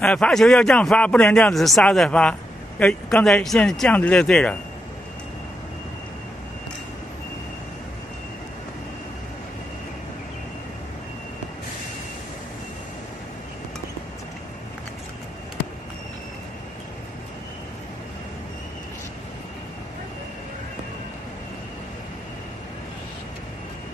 哎，发球要这样发，不能这样子杀着发。哎，刚才现在这样子就对了。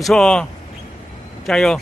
不错哦，加油！